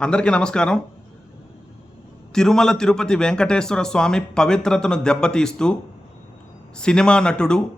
అందరికీ నమస్కారం. తిరుమల తిరుపతి వెంకటేశ్వర స్వామి పవిత్రతను దెబ్బతీస్తూ సినిమా నటుడు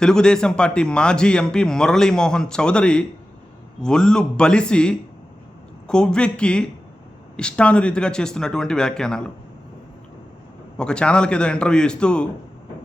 తెలుగుదేశం పార్టీ మాజీ ఎంపీ మురళీమోహన్ చౌదరి ఒళ్ళు బలిసి కొవ్వెక్కి ఇష్టానురీతిగా చేస్తున్నటువంటి వ్యాఖ్యానాలు. ఒక ఛానల్కి ఏదో ఇంటర్వ్యూ ఇస్తూ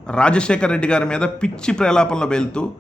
రాజశేఖర్ రెడ్డి గారి మీద పిచ్చి ప్రేలాపనలో వెళ్తూ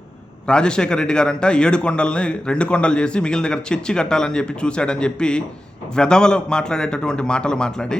రాజశేఖర్ రెడ్డి గారంట ఏడు కొండల్ని రెండు కొండలు చేసి మిగిలిన దగ్గర చర్చి కట్టాలని చెప్పి చూశాడని చెప్పి వెధవలు మాట్లాడేటటువంటి మాటలు మాట్లాడి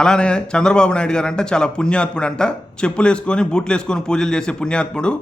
అలానే చంద్రబాబు నాయుడు గారంట చాలా పుణ్యాత్ముడు అంట చెప్పులు వేసుకొని బూట్లు వేసుకొని పూజలు చేసే పుణ్యాత్ముడు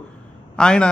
ఆయన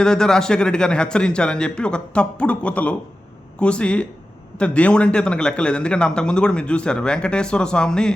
ఏదైతే రాజశేఖర రెడ్డి గారిని హెచ్చరించారని చెప్పి ఒక తప్పుడు కూతలు కూసి దేవుడు అంటే ఇతనికి లెక్కలేదు. ఎందుకంటే అంతకుముందు కూడా మీరు చూశారు వెంకటేశ్వర స్వామిని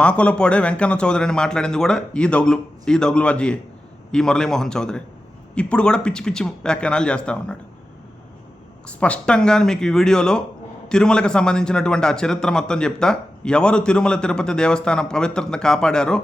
మాకులపోడే వెంకన్న చౌదరి అని మాట్లాడింది కూడా ఈ దగులు ఈ దగులు వాజీయే ఈ మురళీమోహన్ చౌదరి. ఇప్పుడు కూడా పిచ్చి పిచ్చి వ్యాఖ్యానాలు చేస్తూ ఉన్నాడు. స్పష్టంగా మీకు ఈ వీడియోలో తిరుమలకు సంబంధించినటువంటి ఆ చరిత్ర మొత్తం చెప్తా. ఎవరు తిరుమల తిరుపతి దేవస్థానం పవిత్రతను కాపాడారో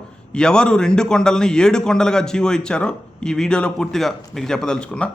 ఎవరు రెండు కొండలని ఏడు కొండలుగా జీవో ఇచ్చారో ఈ వీడియోలో పూర్తిగా మీకు చెప్పదలుచుకున్నా.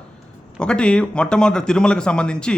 ఒకటి మొట్టమొదటి తిరుమలకు సంబంధించి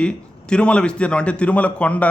తిరుమల విస్తీర్ణం అంటే తిరుమల కొండ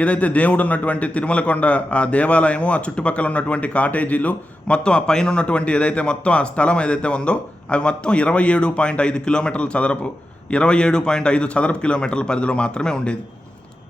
ఏదైతే దేవుడు ఉన్నటువంటి తిరుమల కొండ ఆ దేవాలయము ఆ చుట్టుపక్కల ఉన్నటువంటి కాటేజీలు మొత్తం ఆ పైన ఉన్నటువంటి ఏదైతే మొత్తం ఆ స్థలం ఏదైతే ఉందో అవి మొత్తం ఇరవై ఏడు పాయింట్ ఐదు కిలోమీటర్ల చదరపు ఇరవై ఏడు పాయింట్ ఐదు చదరపు కిలోమీటర్ల పరిధిలో మాత్రమే ఉండేది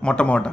మొట్టమొదట.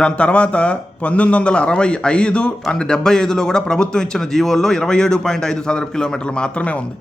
దాని తర్వాత పంతొమ్మిది వందల అరవై ఐదు అండ్ డెబ్బై ఐదులో కూడా ప్రభుత్వం ఇచ్చిన జీవోల్లో ఇరవై ఏడు పాయింట్ ఐదు చదరపు కిలోమీటర్లు మాత్రమే ఉంది.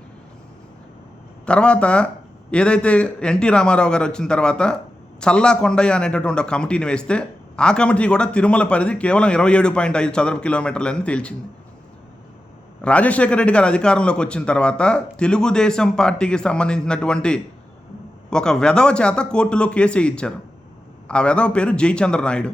తర్వాత ఏదైతే ఎన్టీ రామారావు గారు వచ్చిన తర్వాత చల్లా కొండయ్య అనేటటువంటి ఒక కమిటీని వేస్తే ఆ కమిటీ కూడా తిరుమల పరిధి కేవలం ఇరవై ఏడు పాయింట్ ఐదు చదరపు కిలోమీటర్లని తేల్చింది. రాజశేఖర రెడ్డి గారు అధికారంలోకి వచ్చిన తర్వాత తెలుగుదేశం పార్టీకి సంబంధించినటువంటి ఒక వెధవ చేత కోర్టులో కేసు ఇచ్చారు ఆ వెధవ పేరు జయచంద్ర నాయుడు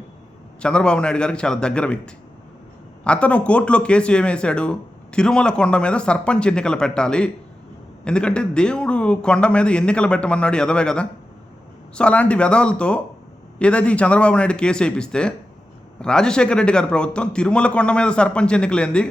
చంద్రబాబు నాయుడు గారికి చాలా దగ్గర వ్యక్తి. అతను కోర్టులో కేసు ఏమేశాడు? తిరుమల కొండ మీద సర్పంచ్ ఎన్నికలు పెట్టాలి. ఎందుకంటే దేవుడు కొండ మీద ఎన్నికలు పెట్టమన్నాడు ఎదవే కదా. సో అలాంటి వెధవలతో ఏదైతే ఈ చంద్రబాబు నాయుడు కేసు వేయిస్తే రాజశేఖర రెడ్డి గారి ప్రభుత్వం తిరుమల కొండ మీద సర్పంచ్ ఎన్నికలేంది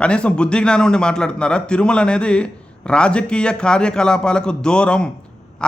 కనీసం బుద్ధి జ్ఞానం ఉండి మాట్లాడుతున్నారా? తిరుమల అనేది రాజకీయ కార్యకలాపాలకు దూరం.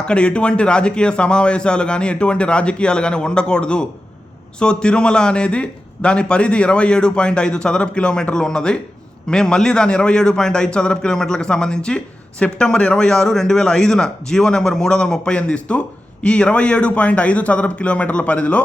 అక్కడ ఎటువంటి రాజకీయ సమావేశాలు కానీ ఎటువంటి రాజకీయాలు కానీ ఉండకూడదు. సో తిరుమల అనేది దాని పరిధి ఇరవై ఏడు పాయింట్ ఐదు చదరపు కిలోమీటర్లు ఉన్నది. మేము మళ్ళీ దాని ఇరవై ఏడు పాయింట్ ఐదు చదరపు కిలోమీటర్లకు సంబంధించి సెప్టెంబర్ ఇరవై ఆరు రెండు వేల ఐదున జీవో నెంబర్ మూడు వందల ముప్పై ఎనిమిది ఇస్తూ ఈ ఇరవై ఏడు పాయింట్ ఐదు చదరపు కిలోమీటర్ల పరిధిలో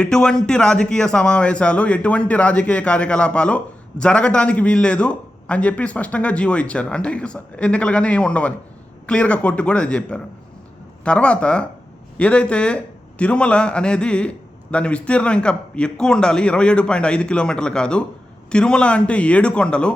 ఎటువంటి రాజకీయ సమావేశాలు ఎటువంటి రాజకీయ కార్యకలాపాలు జరగటానికి వీల్లేదు అని చెప్పి స్పష్టంగా జీవో ఇచ్చారు. అంటే ఎన్నికలు కానీ ఏమి ఉండవని. క్లియర్గా కోర్టు కూడా అది చెప్పారు. తర్వాత ఏదైతే తిరుమల అనేది దాని విస్తీర్ణం ఇంకా ఎక్కువ ఉండాలి ఇరవై ఏడు పాయింట్ ఐదు కిలోమీటర్లు కాదు తిరుమల అంటే ఏడు కొండలు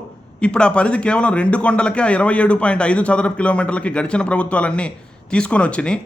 ఇప్పుడు ఆ పరిధి కేవలం రెండు కొండలకే ఆ ఇరవై ఏడు పాయింట్ ఐదు చదరపు కిలోమీటర్లకి గడిచిన ప్రభుత్వాలన్నీ తీసుకొని వచ్చినాయి.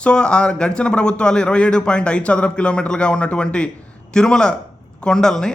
సో ఆ గడిచిన ప్రభుత్వాలు ఇరవై ఏడు పాయింట్ ఐదు చదరపు కిలోమీటర్లుగా ఉన్నటువంటి తిరుమల కొండల్ని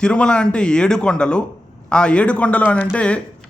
తిరుమల అంటే ఏడు కొండలు ఆ ఏడు కొండలు అని అంటే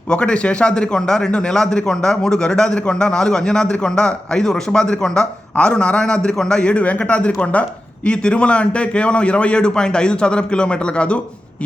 ఒకటి శేషాద్రి కొండ రెండు నీలాద్రి కొండ మూడు గరుడాద్రి కొండ నాలుగు అంజనాద్రి కొండ ఐదు వృషభాద్రి కొండ ఆరు నారాయణాద్రి కొండ ఏడు వెంకటాద్రి కొండ. ఈ తిరుమల అంటే కేవలం ఇరవై ఏడు పాయింట్ ఐదు చదరపు కిలోమీటర్లు కాదు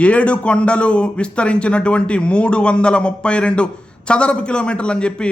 ఏడు కొండలు విస్తరించినటువంటి మూడు వందల ముప్పై రెండు చదరపు కిలోమీటర్లు అని చెప్పి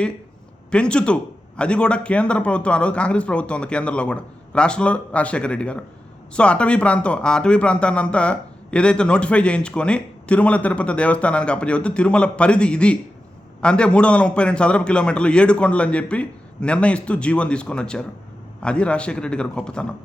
పెంచుతూ అది కూడా కేంద్ర ప్రభుత్వం ఆ రోజు కాంగ్రెస్ ప్రభుత్వం ఉంది కేంద్రంలో కూడా రాష్ట్రంలో రాజశేఖర రెడ్డి గారు. సో అటవీ ప్రాంతం ఆ అటవీ ప్రాంతాన్ని అంతా ఏదైతే నోటిఫై చేయించుకొని తిరుమల తిరుపతి దేవస్థానానికి అప్పచెబితే తిరుమల పరిధి ఇది. అంటే మూడు వందల ముప్పై రెండు చదరపు కిలోమీటర్లు ఏడు కొండలు అని చెప్పి నిర్ణయిస్తూ జీవం తీసుకొని వచ్చారు. అది రాజశేఖర రెడ్డి గారి గొప్పతనం.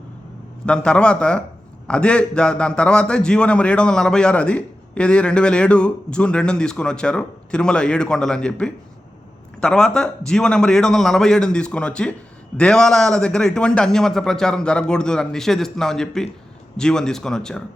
దాని తర్వాత అదే దా దాని తర్వాత జీవో నెంబర్ ఏడు వందల నలభై ఆరు అది ఇది రెండు వేల ఏడు జూన్ రెండుని తీసుకొని వచ్చారు తిరుమల ఏడు కొండలు అని చెప్పి. తర్వాత జీవో నెంబర్ ఏడు వందల నలభై ఏడుని తీసుకొని వచ్చి దేవాలయాల దగ్గర ఎటువంటి అన్యమత ప్రచారం జరగకూడదు అని నిషేధిస్తున్నామని చెప్పి జీవం తీసుకొని వచ్చారు.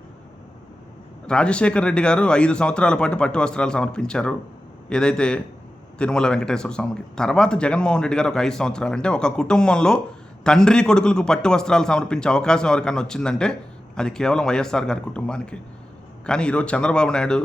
రాజశేఖర్ రెడ్డి గారు ఐదు సంవత్సరాల పాటు పట్టు వస్త్రాలు సమర్పించారు. ఏదైతే తిరుమల వెంకటేశ్వర స్వామికి. తర్వాత జగన్మోహన్ రెడ్డి గారు ఒక ఐదు సంవత్సరాలు. అంటే ఒక కుటుంబంలో తండ్రి కొడుకులకు పట్టు వస్త్రాలు సమర్పించే అవకాశం ఎవరికన్నా వచ్చిందంటే అది కేవలం వైఎస్ఆర్ గారి కుటుంబానికి. కానీ ఈరోజు చంద్రబాబు నాయుడు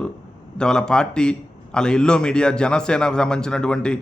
వాళ్ళ పార్టీ వాళ్ళ ఎల్లో మీడియా జనసేనకు సంబంధించినటువంటి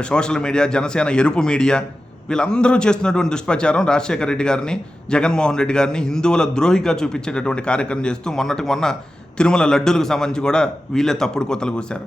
సోషల్ మీడియా జనసేన ఎరుపు మీడియా వీళ్ళందరూ చేస్తున్నటువంటి దుష్ప్రచారం రాజశేఖర రెడ్డి గారిని జగన్మోహన్ రెడ్డి గారిని హిందువుల ద్రోహిగా చూపించేటటువంటి కార్యక్రమం చేస్తూ మొన్నటికి మొన్న తిరుమల లడ్డూలకు సంబంధించి కూడా వీళ్ళే తప్పుడు కోతలు కూశారు.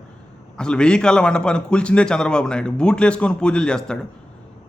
అసలు వెయ్యి కాల మండపాన్ని కూల్చిందే చంద్రబాబు నాయుడు. బూట్లు వేసుకొని పూజలు చేస్తాడు.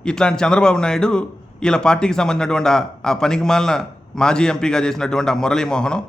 ఇట్లాంటి చంద్రబాబు నాయుడు వీళ్ళ పార్టీకి సంబంధించినటువంటి ఆ- ఆ పనికి మాలిన మాజీ ఎంపీగా చేసినటువంటి ఆ మురళీమోహనం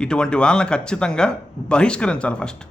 ఇటువంటి వాళ్ళని ఖచ్చితంగా బహిష్కరించాలి ఫస్ట్.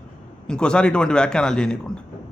ఇంకోసారి ఇటువంటి వ్యాఖ్యానాలు చేయనీయకుండా.